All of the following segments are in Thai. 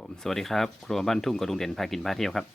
ผมสวัสดีครับ ครัวบ้านทุ่งกับลุงเด่นพากินพาเที่ยวครับ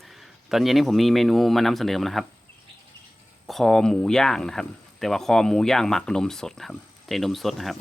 ตอนเย็นนี้ผมมีเมนูมานำเสนอมานะครับ คอหมูย่างนะครับ แต่ว่าคอหมูย่างหมักนมสดครับใจนมสดนะครับ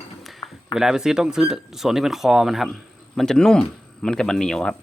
เวลาไปซื้อต้องซื้อส่วนที่เป็นคอมันครับ มันจะนุ่มมันกับมันเหนียวครับ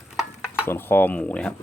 ส่วนคอหมูนะครับ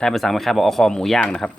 ถ้าไปสั่งมาครับอกเอาคอหมูย่างนะครับ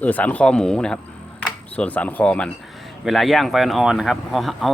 เออสันคอหมูนะครับ ส่วนสันคอมัน เวลาย่างไฟอ่อนๆนะครับเอาเอา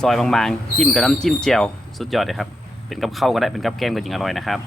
ซอยบางๆจิ้มกับน้ำจิ้มแจ่วสุดยอดเลยครับ เป็นกับข้าวก็ได้เป็นกับแกล้มก็จริงอร่อยนะครับ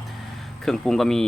เครื่องปรุงก็มี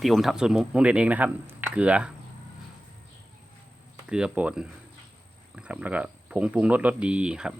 ที่ผมทำส่วนมุงเด่นเองนะครับ เกลือ เกลือป่นนะครับ แล้วก็ผงปรุงรสรสดีครับ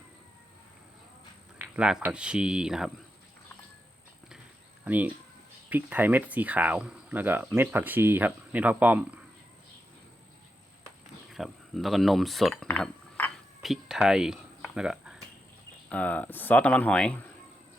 รากผักชีนะครับ อันนี้พริกไทยเม็ดสีขาว แล้วก็เม็ดผักชีครับเม็ดผักป้อมครับ แล้วก็นมสดนะครับพริกไทยแล้วก็ซอสน้ำมันหอย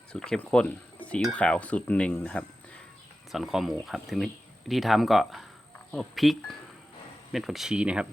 สูตรเข้มข้นซีอิ๊วขาวสูตรหนึ่งนะครับ สันคอหมูครับถึงวิธีทำก็เอาพริกเม็ดผักชีนะครับ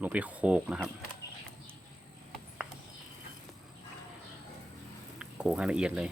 ลงไปโขกนะครับโขกให้ละเอียดเลย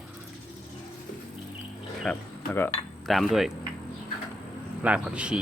ครับแล้วก็ตามด้วยรากผักชี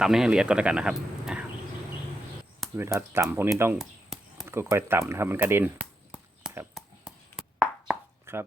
ตำให้ละเอียดก่อนแล้วกันนะครับเวลาตำพวกนี้ต้องค่อยๆตำนะครับ มันกระเด็นครับครับ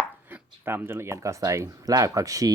ตำจนละเอียดก็ใส่รากผักชี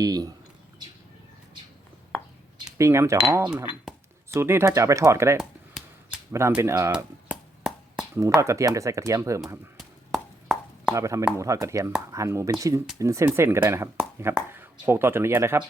ปิ้งน้ำจะหอมนะครับ สูตรนี้ถ้าจะเอาไปทอดก็ได้ไปทำเป็นเอ่อหมูทอดกระเทียมจะใส่กระเทียมเพิ่มครับ เราไปทำเป็นหมูทอดกระเทียม หั่นหมูเป็นชิ้นเป็นเส้นๆก็ได้นะครับนี่ครับโขลกต่อจนละเอียดเลยครับ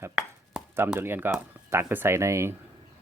ครับตำจนละเอียดก็ตักไปใส่ใน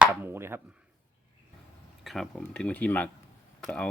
กับหมูเลยครับ ครับผมถึงวิธีหมักก็เอา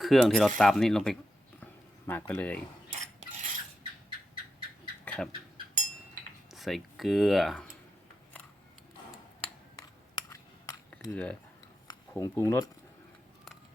เครื่องที่เราตำนี่ลงไป หมักไปเลยครับ ใส่เกลือ เกลือผงปรุงรส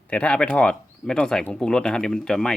แต่ถ้าเอาไปทอดไม่ต้องใส่ผงปรุงรสนะครับเดี๋ยวมันจะไหม้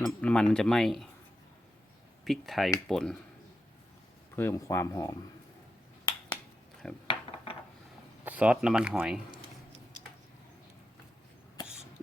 น้ำน้ำมันมันจะไหม้พริกไทยป่น เพิ่มความหอมครับซอสน้ำมันหอย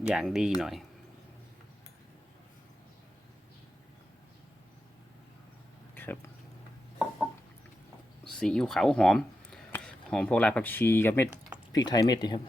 อย่างดีหน่อย ครับ ซีอิ๊วขาวหอม หอมพวกรากผักชีกับเม็ดพริกไทยเม็ดนี่ครับ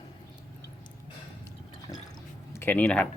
แค่นี้นะครับ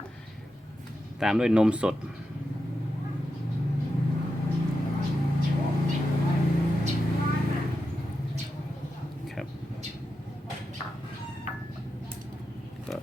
ตามด้วยนมสด ครับก็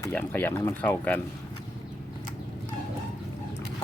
ขยำขยำให้มันเข้ากัน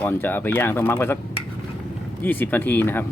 ก่อนจะเอาไปย่างต้องมักไว้สัก ยี่สิบนาทีนะครับ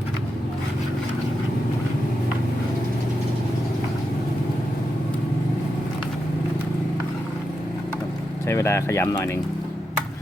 ใช้เวลาขยำหน่อยหนึ่ง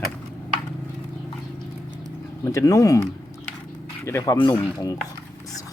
ครับ มันจะนุ่ม จะได้ความหนุ่มของ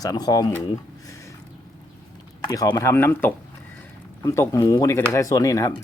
สันคอหมู ที่เขามาทำน้ำตก น้ำตกหมูพวกนี้ก็จะใช้ส่วนนี้นะครับ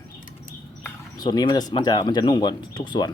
ส่วนนี้มันจะมันจะมันจะนุ่มกว่าทุกส่วน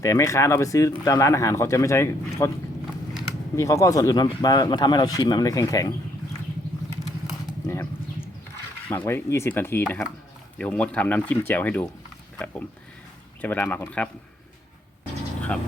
แต่แม่ค้าเราไปซื้อตามร้านอาหารเขาจะไม่ใช้เขา ที่เขาก็เอาส่วนอื่นมามามาทำให้เราชิมมันเลยแข็งแข็งๆนี่ครับหมักไว้ยี่สิบนาทีนะครับ เดี๋ยวผมงดทำน้ำจิ้มแจ่วให้ดูครับผมใช้เวลาหมักก่อนครับ ครับ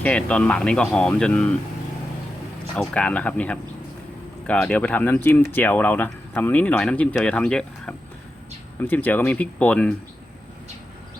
แค่ตอนหมักนี่ก็หอมจนเอาการแล้วครับนี่ครับ ก็เดี๋ยวไปทำน้ำจิ้มแจ่วเรานะทำนิดหน่อยน้ำจิ้มแจ่วอย่าทำเยอะครับ น้ำจิ้มแจ่วก็มีพริกป่น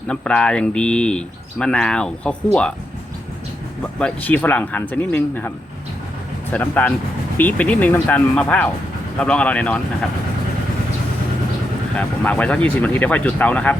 น้ำปลาอย่างดี มะนาวข้าวคั่วใบชีฝรั่งหั่นสักนิดนึงนะครับ ใส่น้ำตาลปี๊บไปนิดนึงน้ำตาลมะพร้าวรับรองอร่อยแน่นอนนะครับครับผมหมักไว้สักยี่สิบนาทีเดี๋ยวค่อยจุดเตานะครับ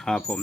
ครับผม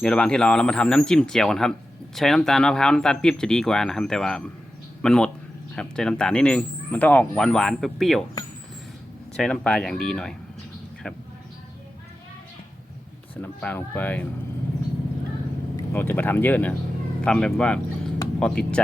ในระหว่างที่เราเรามาทำน้ำจิ้มเจียวกันครับ ใช้น้ำตาลมะพร้าวน้ำตาลปี๊บจะดีกว่านะครับ แต่ว่ามันหมดครับใช้น้ำตาลนิดนึง มันต้องออกหวานหวานเปรี้ยวใช้น้ำปลาอย่างดีหน่อยครับใส่น้ำปลาลงไป เราจะมาทำเยอะนะทำแบบว่า อติดใจ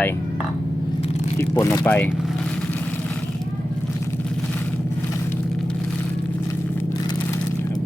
พริกป่นลงไปครับ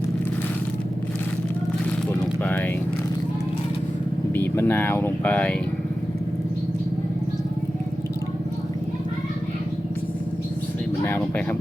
พริกป่นลงไป บีบมะนาวลงไป ใส่มะนาวลงไปครับ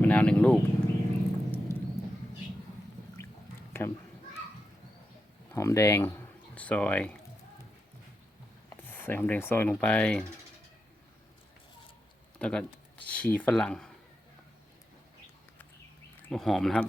มะนาวหนึ่งลูกครับ มแดงซอย ใส่หอมแดงซอยลงไป แล้วก็ชีฝรั่งหอมนะครับ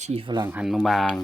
ชีฝรั่งหั่นบาง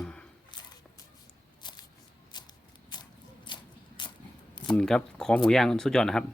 ๆกินกับคอหมูย่างสุดยอดนะครับ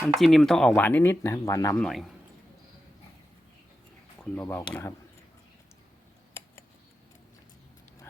น้ำจิ้มนี่มันต้องออกหวานนิดๆนะครับหวานน้ำหน่อย คนเบาๆก่อนนะครับ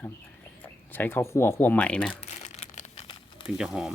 ครับ ใช้ข้าวคั่วคั่วใหม่นะ ถึงจะหอม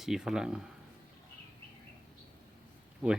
ชีฝรั่งอุ้ย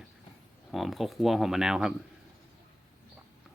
หอมข้าวคั่วหอมมะนาวครับ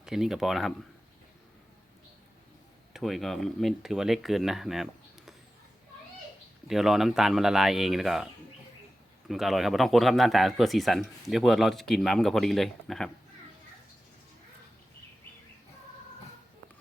แค่นี้ก็พอแล้วครับถ้วยก็ไม่ถือว่าเล็กเกินนะนะครับ เดี๋ยวรอน้ำตาลมันละลายเองแล้วก็ มันก็อร่อยครับต้องคนครับหน้าตาเพื่อสีสันเดี๋ยวเพื่อเราจะกินมามันก็พอดีเลยนะครับ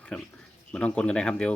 ครับไม่ต้องคนกันได้ครับ เดี๋ยว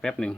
แป๊บหนึ่ง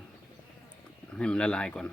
ให้มันละลายก่อน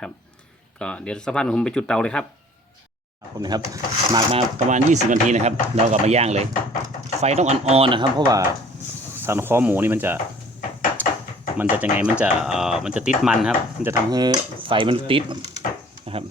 ครับ ก็เดี๋ยวสักพักหนึ่งผมไปจุดเตาเลยครับผมนะครับหมักมาประมาณ 20นาทีนะครับ เราก็มาย่างเลย ไฟต้องอ่อนๆนะครับ เพราะว่าสันคอหมูนี่มันจะ มันจะยังไงมันจะเอ่อมันจะติดมันครับ มันจะทำให้ไฟมันติด นะครับ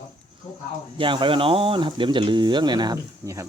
ย่างไฟมันอ่อนะครับ เดี๋ยวมันจะเหลืองเลยนะครับ นี่ครับ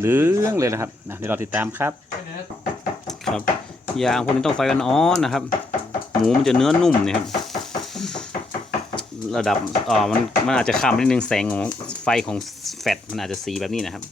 เหลืองเลยนะครับนะเดี๋ยวเราติดตามครับ ครับย่างพวกนี้ต้องไฟอ่อนนะครับ หมูมันจะเนื้อนุ่มนี่ครับ ระดับอ่อมันมันอาจจะข้ามนิดนึงแสงของไฟของแฟตมันอาจจะสีแบบนี้นะครับ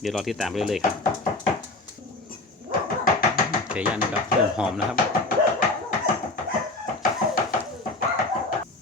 เดี๋ยวเรอติดตามไปเรื่อยๆครับไก่ย่างนะครับเริ่มหอมนะครับ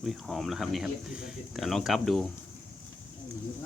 อุ๊ยหอ มนะครับนี่ครับก็ลองกลับดู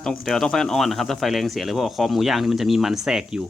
ต้องแต่เราต้องไฟอ่อนๆนะครับถ้าไฟแรงเสียเลยเพราะว่าคอหมูย่างนี่มันจะมีมันแทรกอยู่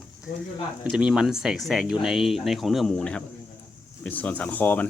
มันจะมีมันแทรกๆอยู่ในในของเนื้อหมูนะครับ เป็นส่วนสันคอมัน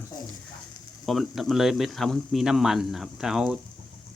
เพราะมันมันเลยไปทำให้มีน้ำมันนะครับ ถ้าเขา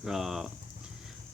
เอ่อ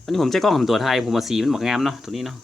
อันนี้ผมใช้กล้องทำตัวไทยผมมาสีมันบอกงามเนาะตัวนี้เนาะ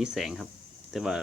มีแสงครับ แต่ว่า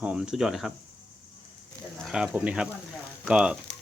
หอมสุดยอดเลยครับ ครับผมนี่ครับ ก็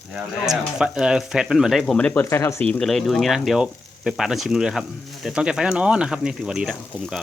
แล้วแล้วไฟเอ่อแฟตมันเหมือนได้ผมไม่ได้เปิดแฟตเท่าสีมันก็เลยดูอย่างนี้นะเดี๋ยว ไปปาดมาชิมดูเลยครับ แต่ต้องใจไฟอ่อนๆนะครับ นี่ถือว่าดีแล้วผมก็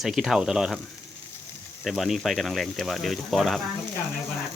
ใช้ขี้เถ้าตลอดครับ แต่วันนี้ไฟกำลังแรงแต่ว่าเดี๋ยวจะพอแล้วครับ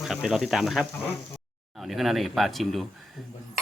ครับเดี๋ยวเราติดตามนะครับเอาเดี๋ยวข้างหน้าเลยปาดชิมดู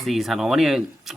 สีสันของวันนี้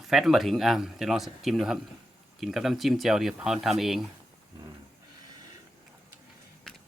แฟตมันมาถึงอะจะลองจิ้มดูครับกินกับน้ำจิ้มเจียวที่เขาทำเอง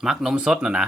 มักนมสดน่ะนะ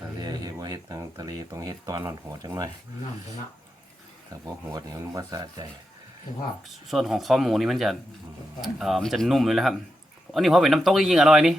ทะเลเฮ็ดว่าเฮ็ดทางทะเลต้องเฮ็ดตอนนอนหัวจังหน่อยน้ำชนะถ้าบ่หัวนี่มันบ่สะใจ สภาพส่วนของข้อหมูนี่มันจะเอ่อมันจะนุ่มเลยนะครับ อันนี้พอเป็นน้ำตกยิ่งอร่อยนี่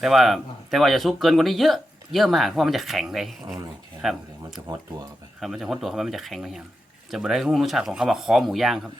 แต่ว่าแต่ว่าอย่าซุกเกินกว่านี้เยอะ เยอะมากเพราะมันจะแข็งไป อืมแข็งครับเลยมันจะหดตัวเข้าไปครับ มันจะหดตัวเข้าไปมันจะแข็งไปครับจะบ่ได้รู้รสชาติของคำว่าคอหมูย่างครับ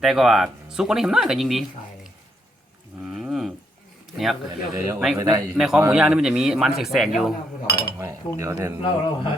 แต่ก็ว่าซุกกว่านี้ทำน่าก็ยิ่งดีไก่อืมเนี่ยครับเดี๋ยวเดี๋ยวเดี๋ยวอในดไม่ในได้ในคอหมูย่างนี่มันจะมีมันแสกๆอยู่ไม่เดี๋ยวเดี๋ยวเล่าเราฮะ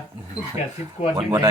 แปดสิบกว่าวันบ่ได้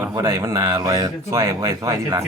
วันบ่ได้มันนาลอยซอยไว้ซอยที่หลัง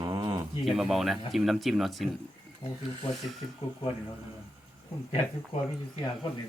อืมจิ้มเบาๆนะจิ้มน้ำจิ้มเนาะจิ้มหกสิบกว่าเจ็ดสิบกว่ากว่าเนี่ยเราคุณแปดสิบกว่ามีอยู่สี่ห้าคนเนี่ย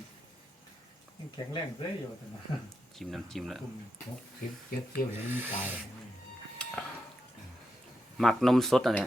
แข็งแรงเลยอยู่แต่มาจิ้มน้ำจิ้มแล้วคุณหกสิบเจ็ดสิบแล้วมีตายหมักนมสดอะไร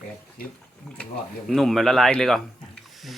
แปดสิบ มันจะรอดเดียวนุ่มแบบละลายเลยก็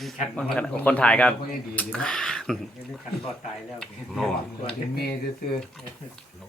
มีขัดคนถ่ายก็ไม่ดีดีนะมีขัดรอดตายแล้วนุ่มกว่าเป็นเมย์ซื่อ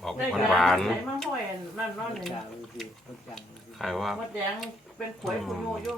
ออกได้หวานไหนมาห้อยนั่นนั่นๆนี่จ่าดูสิรถจังๆคล้ายว่ามดแดงเป็นขวยคุณโยโย่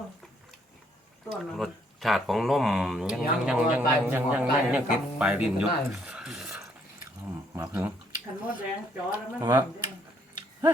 ต้นรสชาติของนมยังยังยังยังยังยังยังยังยังติดปลายลิ้นอยู่อืมมาเพิ่งขันมดแดงจอแล้วมัน เพราะว่า ห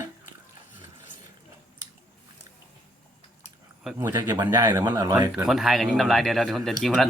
มูจักจะบรรยายเลยมันอร่อยเกินคนไทยกันยิ่งน้ำลายเดี๋ยวเดี๋ยวเดี๋ยวจะจิ้มคนละ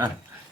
อะ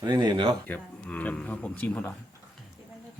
นี่นี่เดี๋ยวเก็บอืมเดี๋ยวผมจิ้มคนละ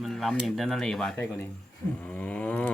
มันล้ำอย่างด้านเลว่าใช่กว่านี้อื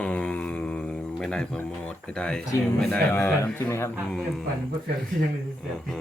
มไม่ได้โปรโมทไม่ได้จิ้มไม่ได้เลยน้ำจิ้มเลยครับอืมปั่นก็เสียที่ยังไม่เสียอื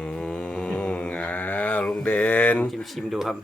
มอ้าวลุงเด่นชิมชิมดูครับ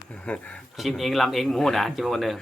ชิมเองล้ำเองหมูนะจิ้มมาวันเดิม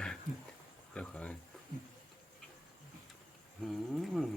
เดี๋ยวขออืม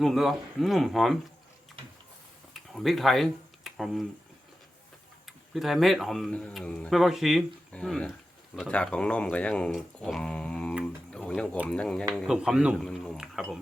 นุ่มด้วยเหรอนุ่มหอมห อมพริกไทยหอมพริกไทยเม็ดหอมอืมไม่บอกชีอืมรสชาติของนมก็ยังอมโอ้ยังอมยังยังเพิ่มความหนุ่มมันนุ่มครับ ผม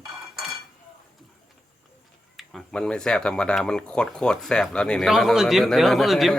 มันไม่แซ่บธรรมดา มันโคตรโคตรแซ่บแล้วนี่เนี่ยต้องคนอื่นจิ้มเดี๋ยวคนอื่นจิ้ม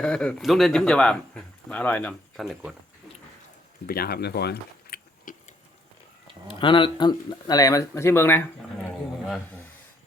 ลุงเดินจิ้มจะว่าอร่อยนท่านเนี่ยกดำเป็นยังครับในพอนะอันนั้นอันอะไรมามาชิมเบิ้งนะ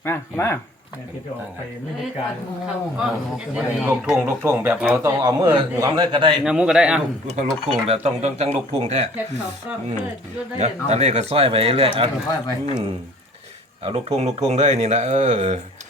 มามา เนี่ยที่จะออกไปไม่มีการลูกทุ่งลูกทุ่งแบบเราต้องเอามือหวมเลยก็ได้งาหมูก็ได้อะลูกทุ่งแบบต้องต้องจังลูกทุ่งแท้แพ็คเขาก็เพื่อยุ่ได้เดี๋ยวตอนนี้ก็ซอยไปเรื่อยๆเอาค่อยไปอืมเอาลูกทุ่งลูกทุ่งได้นี่นะเออ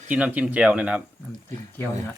จิ้มน้ำจิ้มแจ่วเนี่ยนะครับ น้ำจิ้มเกี๊ยวนี่นะ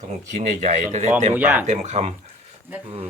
ต้องชิ้นใหญ่ๆจะได้เต็มปากเต็มคำอืม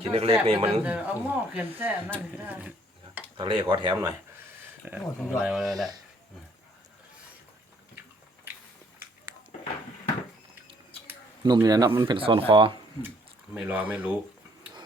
ชิ้นเล็กๆนี่มัน เอาหม้อเข็นแท้นั่นได้ตะเล่ขอแถมหน่อยโอ้สุดยออะไร ดมาเลยแหละนุ่มอยู่นะเนาะมันเป็นโซนคอ ไม่รอไม่รู้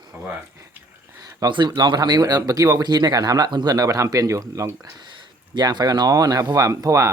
เพราะว่า ลองซื้อลองไปทำเองเอ่อเมื่อกี้บอกวิธีในการทำละเพื่อนๆเราไปทำเป็นอยู่ ลองย่างไฟกับน้องนะครับเพราะว่าเพราะว่า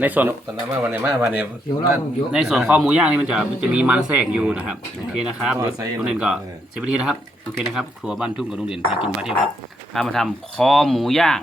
ในส่วน ตอนนั้นมาวันนี้มาวันนี้เกี๊ยวเราเยอะในส่วนคอหมูย่างนี่มันจะมันจะมีมันแทรกอยู่นะครับโอเคนะครับเดี๋ยวลุงเด่นก็เสียวิธีนะครับโอเคนะครับ ครัวบ้านทุ่งกับลุงเด่นพากินมาเที่ยวครับพามาทำคอหมูย่าง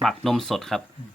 หมักนมสดครับอืม